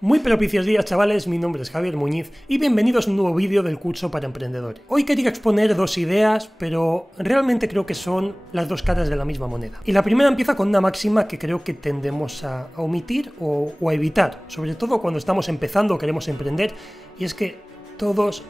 Muy propicios días chavales, mi nombre es Javier Muñiz y bienvenidos a un nuevo vídeo del curso para emprendedores. Hoy quería exponer dos ideas, pero realmente creo que son las dos caras de la misma moneda. Y la primera empieza con una máxima que creo que tendemos a, omitir o, a evitar, sobre todo cuando estamos empezando o queremos emprender, y es que todos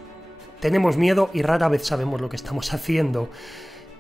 tenemos miedo y rara vez sabemos lo que estamos haciendo.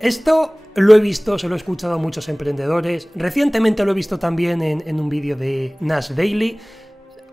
Esto lo he visto, se lo he escuchado a muchos emprendedores. Recientemente lo he visto también en, un vídeo de Nash Daily.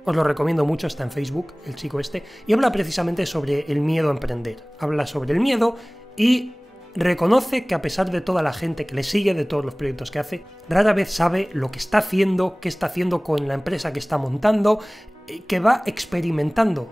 Os lo recomiendo mucho, está en Facebook, el chico este. Y habla precisamente sobre el miedo a emprender. Habla sobre el miedo y reconoce que a pesar de toda la gente que le sigue, de todos los proyectos que hace, rara vez sabe lo que está haciendo, qué está haciendo con la empresa que está montando, eh, que va experimentando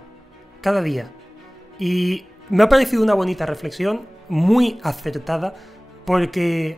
cada día. Y me ha parecido una bonita reflexión muy acertada porque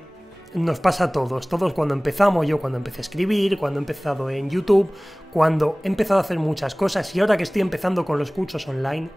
nos pasa a todos. Todos cuando empezamos, yo cuando empecé a escribir, cuando he empezado en YouTube, cuando he empezado a hacer muchas cosas y ahora que estoy empezando con los cursos online,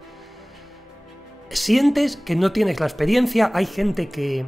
sientes que no tienes la experiencia, hay gente que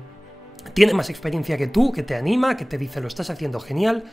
tiene más experiencia que tú, que te anima, que te dice lo estás haciendo genial,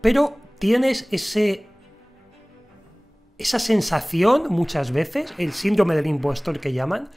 pero tienes ese esa sensación muchas veces, el síndrome del impostor que llaman,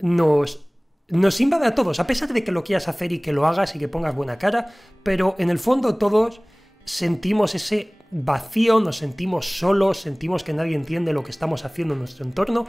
nos nos invade a todos, a pesar de que lo quieras hacer y que lo hagas y que pongas buena cara, pero en el fondo todos sentimos ese vacío, nos sentimos solos, sentimos que nadie entiende lo que estamos haciendo en nuestro entorno.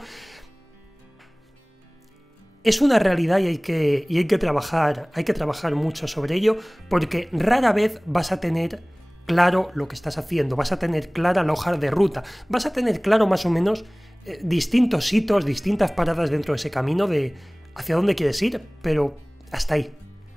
Es una realidad y hay que, y hay que trabajar, hay que trabajar mucho sobre ello, porque rara vez vas a tener claro lo que estás haciendo, vas a tener clara la hoja de ruta, vas a tener claro más o menos eh, distintos hitos, distintas paradas dentro de ese camino de hacia dónde quieres ir, pero hasta ahí.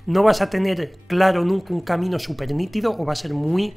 No vas a tener claro nunca un camino súper nítido o va a ser muy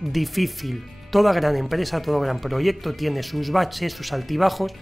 difícil. Toda gran empresa, todo gran proyecto tiene sus baches, sus altibajos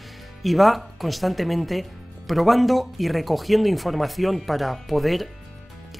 y va constantemente probando y recogiendo información para poder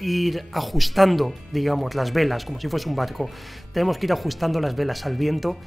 ir ajustando, digamos, las velas, como si fuese un barco. Tenemos que ir ajustando las velas al viento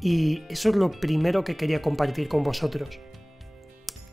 y eso es lo primero que quería compartir con vosotros.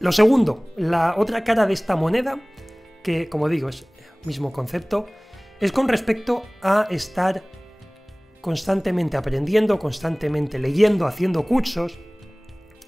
Lo segundo, la otra cara de esta moneda, que como digo es el mismo concepto, es con respecto a estar constantemente aprendiendo, constantemente leyendo, haciendo cursos.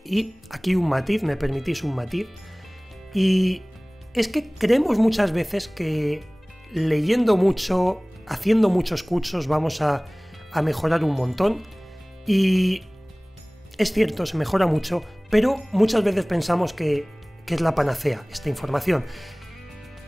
Y aquí un matiz, me permitís un matiz. Y es que creemos muchas veces que leyendo mucho, haciendo muchos cursos, vamos a, a mejorar un montón. Y es cierto, se mejora mucho, pero muchas veces pensamos que, es la panacea esta información.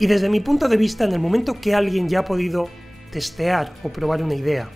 Y desde mi punto de vista, en el momento que alguien ya ha podido testear o probar una idea,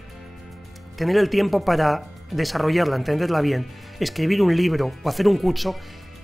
tener el tiempo para desarrollarla, entenderla bien, escribir un libro o hacer un curso,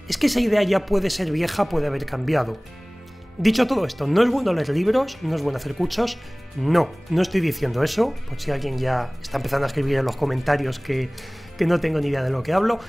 es que esa idea ya puede ser vieja, puede haber cambiado. Dicho todo esto, no es bueno leer libros, no es bueno hacer cursos, no, no estoy diciendo eso, por si alguien ya está empezando a escribir en los comentarios que, que no tengo ni idea de lo que hablo,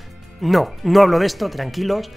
no, no hablo de esto, tranquilos,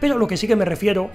pero lo que sí que me refiero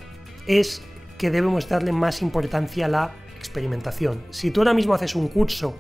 es que debemos darle más importancia a la experimentación. Si tú ahora mismo haces un curso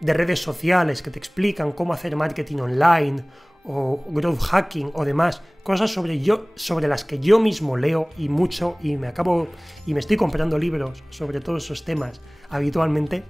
de redes sociales que te explican cómo hacer marketing online o growth hacking o demás, cosas sobre yo sobre las que yo mismo leo y mucho y me acabo y me estoy comprando libros sobre todos esos temas habitualmente.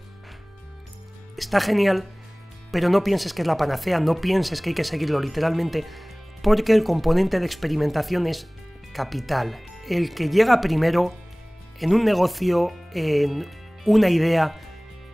Está genial, pero no pienses que es la panacea, no pienses que hay que seguirlo literalmente, porque el componente de experimentación es capital. El que llega primero en un negocio, en una idea,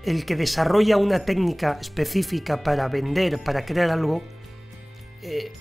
el que desarrolla una técnica específica para vender, para crear algo, eh,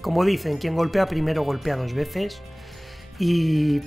como dicen, quien golpea primero golpea dos veces. Y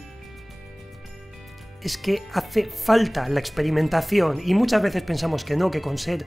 es que hace falta la experimentación y muchas veces pensamos que no, que con ser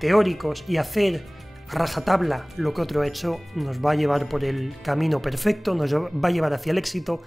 teóricos y hacer rajatabla lo que otro ha hecho nos va a llevar por el camino perfecto, nos va a llevar hacia el éxito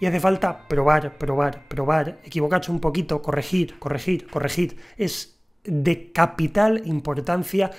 y hace falta probar, probar, probar, equivocarse un poquito, corregir, corregir, corregir. Es de capital importancia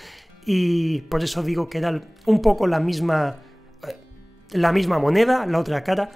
y por eso digo que era un poco la misma, eh, la misma moneda, la otra cara,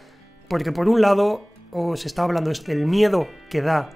porque por un lado os estaba hablando del miedo que da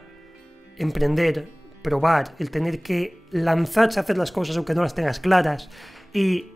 emprender probar, el tener que lanzarse a hacer las cosas aunque no las tengas claras. Y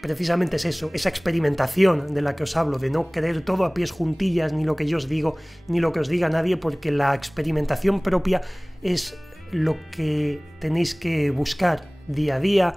precisamente es eso, esa experimentación de la que os hablo, de no creer todo a pies juntillas, ni lo que yo os digo, ni lo que os diga nadie, porque la experimentación propia es lo que tenéis que buscar día a día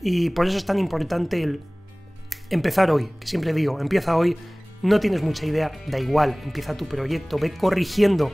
y por eso es tan importante el empezar hoy, que siempre digo, empieza hoy, no tienes mucha idea, da igual, empieza tu proyecto, ve corrigiendo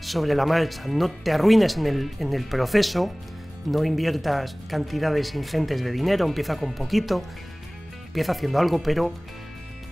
sobre la marcha, no te arruines en el, en el proceso, no inviertas cantidades ingentes de dinero, empieza con poquito, empieza haciendo algo, pero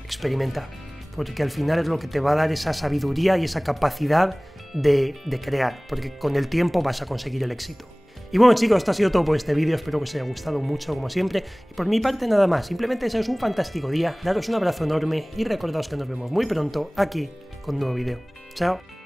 experimenta, porque al final es lo que te va a dar esa sabiduría y esa capacidad de, de crear, porque con el tiempo vas a conseguir el éxito. Y bueno chicos, esto ha sido todo por este vídeo, espero que os haya gustado mucho como siempre. Y por mi parte nada más, simplemente desearos un fantástico día, daros un abrazo enorme y recordaos que nos vemos muy pronto aquí con un nuevo vídeo. Chao.